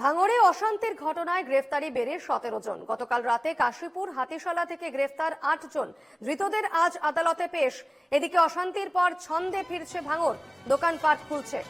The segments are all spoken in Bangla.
ভাঙড়ে অশান্তির ঘটনায় গ্রেফতারি বেড়ে সতেরো জন। গতকাল রাতে কাশীপুর হাতিশালা থেকে গ্রেফতার আট জন। ধৃতদের আজ আদালতে পেশ। এদিকে অশান্তির পর ছন্দে ফিরছে ভাঙড়। দোকানপাট খুলছে।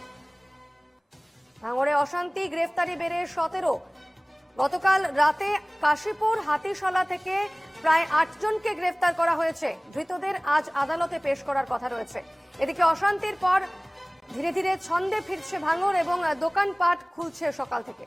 ভাঙড়ে অশান্তি, গ্রেফতারি বেড়ে সতেরো। গতকাল রাতে কাশীপুর হাতিশালা থেকে প্রায় আটজনকে গ্রেফতার করা হয়েছে। ধৃতদের আজ আদালতে পেশ করার কথা রয়েছে। এদিকে অশান্তির পর ধীরে ধীরে ছন্দে ফিরছে ভাঙর এবং দোকানপাট খুলছে সকাল থেকে।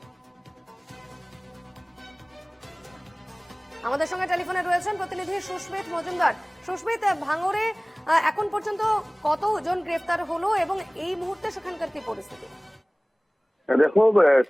আমাদের সঙ্গে টেলিফোনে রয়েছেন প্রতিনিধি সুস্মিত মজুমদার। সুস্মিত ভাঙরে এখন পর্যন্ত কতজন গ্রেফতার হলো এবং এই মুহূর্তে সেখানকার কি পরিস্থিতি? দেখো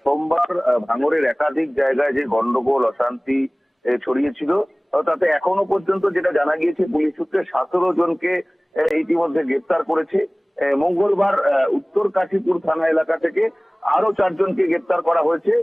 সোমবার ভাঙরের একাধিক জায়গায় যে গন্ডগোল, অশান্তি ছড়িয়েছিল তাতে এখনও পর্যন্ত যেটা জানা গিয়েছে, পুলিশ সূত্রে সতেরো জনকে ইতিমধ্যে গ্রেপ্তার করেছে। মঙ্গলবার উত্তর কাশীপুর থানা এলাকা থেকে আরও চারজনকে গ্রেপ্তার করা হয়েছে।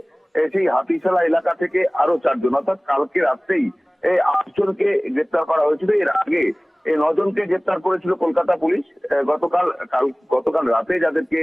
সেই হাতিশালা এলাকা থেকে আরও চারজন, অর্থাৎ কালকে রাত্রেই এই আটজনকে গ্রেপ্তার করা হয়েছিল। এর আগে এই নজনকে গ্রেপ্তার করেছিল কলকাতা পুলিশ। গতকাল, কাল, গতকাল রাতে যাদেরকে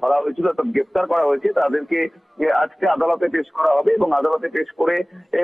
ধরা হয়েছিল, অর্থাৎ গ্রেপ্তার করা হয়েছে, তাদেরকে আজকে আদালতে পেশ করা হবে এবং আদালতে পেশ করে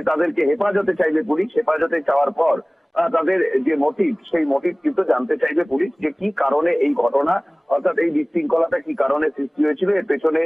তাদেরকে হেফাজতে চাইবে পুলিশ। হেফাজতে চাওয়ার পর তাদের যে মোটিভ সেই মোটিভ কিন্তু জানতে চাইবে পুলিশ যে কি কারণে এই ঘটনা, অর্থাৎ এই বিশৃঙ্খলাটা কি কারণে সৃষ্টি হয়েছিল, এর পেছনে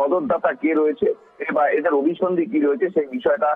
মদতদাতা কে রয়েছে বা এটার অভিসন্ধি কি রয়েছে, সেই বিষয়টা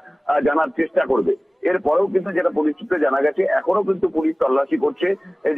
জানার চেষ্টা করবে। এরপরেও কিন্তু যেটা পুলিশ সূত্রে জানা গেছে, এখনও কিন্তু পুলিশ তল্লাশি করছে।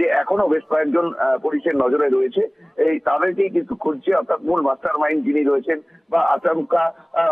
যে এখনও বেশ কয়েকজন পুলিশের নজরে রয়েছে। এই তাদেরকেই কিন্তু খুঁজছে, অর্থাৎ মূল মাস্টার মাইন্ড যিনি রয়েছেন বা আচমকা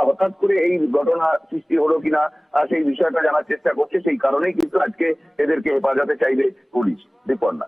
হঠাৎ করে এই ঘটনা সৃষ্টি হলো কিনা সেই বিষয়টা জানার চেষ্টা করছে। সেই কারণেই কিন্তু আজকে এদেরকে হেফাজতে চাইবে পুলিশ। বিপন্না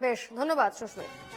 বেশ, ধন্যবাদ সুস্মিত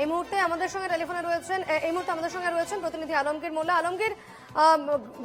এই মুহূর্তে আমাদের সঙ্গে টেলিফোনে রয়েছেন এই মুহূর্তে আমাদের সঙ্গে রয়েছেন প্রতিনিধি আলমগীর মোল্লা। আলমগীর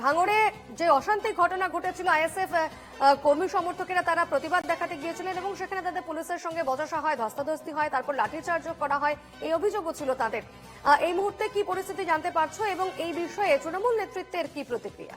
ভাঙড়ে যে অশান্তি ঘটনা ঘটেছিল, আইএসএফ কর্মী সমর্থকেরা তারা প্রতিবাদ দেখাতে গিয়েছিলেন এবং সেখানে তাদের পুলিশের সঙ্গে বচসা হয়, ধস্তাধস্তি হয়, তারপর লাঠিচার্জও করা হয়, এই অভিযোগও ছিল তাদের। এই মুহূর্তে কি পরিস্থিতি জানতে পারছ এবং এই বিষয়ে তৃণমূল নেতৃত্বের কি প্রতিক্রিয়া?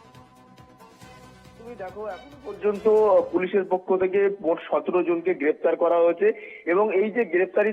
তুমি দেখো এখন পর্যন্ত পুলিশের পক্ষ থেকে মোট সতেরো জনকে গ্রেপ্তার করা হয়েছে এবং এই যে গ্রেপ্তারি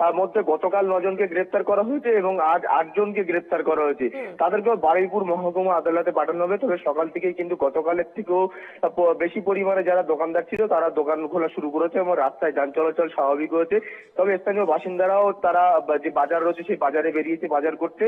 তার মধ্যে গতকাল নজনকে গ্রেপ্তার করা হয়েছে এবং আজ আটজনকে গ্রেপ্তার করা হয়েছে। তাদেরকে বারুইপুর মহকুমা আদালতে পাঠানো হবে। তবে সকাল থেকেই কিন্তু গতকালের থেকেও বেশি পরিমাণে যারা দোকানদার ছিল তারা দোকান খোলা শুরু করেছে এবং রাস্তায় যান চলাচল স্বাভাবিক হয়েছে। তবে স্থানীয় বাসিন্দারাও তারা যে বাজার রয়েছে সেই বাজারে বেরিয়েছে বাজার করতে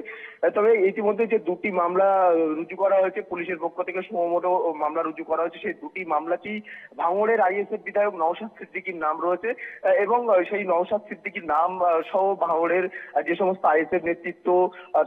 তবে ইতিমধ্যে যে দুটি মামলা রুজু করা হয়েছে পুলিশের পক্ষ থেকে সুমোটো মামলা রুজু করা হয়েছে সেই দুটি মামলাতেই ভাঙড়ের আইএসএফ বিধায়ক নওশাদ সিদ্দিকীর নাম রয়েছে। এবং সেই নওশাদ সিদ্দিকীর নাম সহ ভাঙড়ের যে সমস্ত আইএসএফ নেতৃত্ব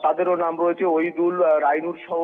তাদেরও নাম রয়েছে। ওইদুল রাইনুর সহ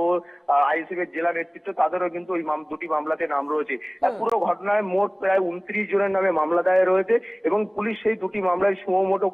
আইএসএফ এর জেলা নেতৃত্ব তাদেরও কিন্তু ওই দুটি মামলাতে নাম রয়েছে। পুরো ঘটনায় মোট প্রায় উনত্রিশ জনের নামে মামলা দায়ের রয়েছে এবং পুলিশ সেই দুটি মামলায় সুমোটো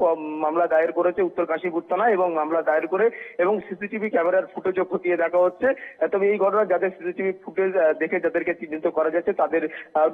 মামলা দায়ের করেছে উত্তর কাশীপুর থানায় এবং মামলা দায়ের করে এবং সিসিটিভি ক্যামেরার ফুটেজও খতিয়ে দেখা হচ্ছে। তবে এই ঘটনা যাদের সিসিটিভি ফুটেজ দেখে যাদেরকে চিহ্নিত করা যাচ্ছে, তাদের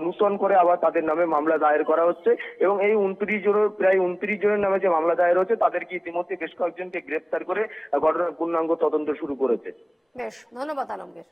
নূতন করে আবার তাদের নামে মামলা দায়ের করা হচ্ছে এবং এই উনত্রিশ জনের, প্রায় উনত্রিশ জনের নামে যে মামলা দায়ের হচ্ছে, তাদেরকে ইতিমধ্যে বেশ কয়েকজনকে গ্রেপ্তার করে ঘটনার পূর্ণাঙ্গ তদন্ত শুরু করেছে। বেশ, ধন্যবাদ আলমগীর।